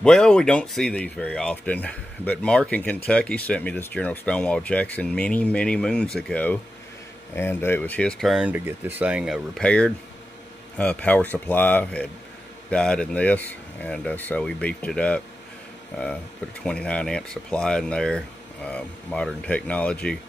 Well, we don't see these very often, but Mark in Kentucky sent me this General Stonewall Jackson many, many moons ago, and uh, it was his turn to get this thing uh, repaired. Uh, power supply had died in this, and uh, so we beefed it up, uh, put a 29 amp supply in there, um, modern technology,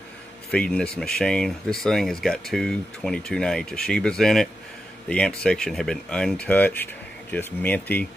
feeding this machine. This thing has got two 2290 Toshibas in it. The amp section had been untouched, just minty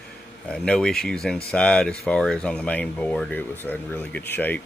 uh, no issues inside as far as on the main board. It was in really good shape.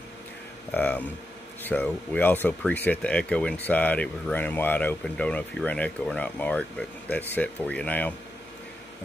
Um, so we also preset the echo inside. It was running wide open. Don't know if you run echo or not, Mark, but that's set for you now.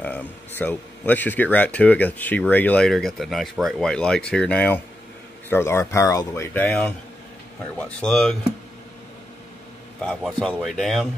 Um, so let's just get right to it. Got the Chi regulator. Got the nice bright white lights here now. Start with R power all the way down. 100 watt slug. 5 watts all the way down.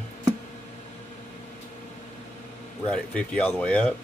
Right at 50 all the way up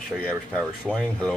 show you average power swing. Hello,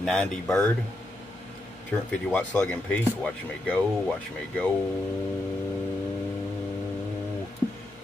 90 bird. 250 watt slug and peak. Watch me go, watch me go.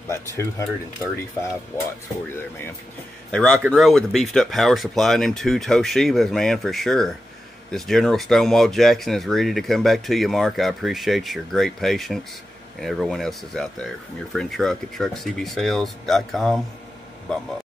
About 235 watts for you there, man. They rock and roll with the beefed up power supply and them two Toshibas, man, for sure. This General Stonewall Jackson is ready to come back to you, Mark. I appreciate your great patience and everyone else is out there. From your friend Truck at truckscbsales.com. Bum bum.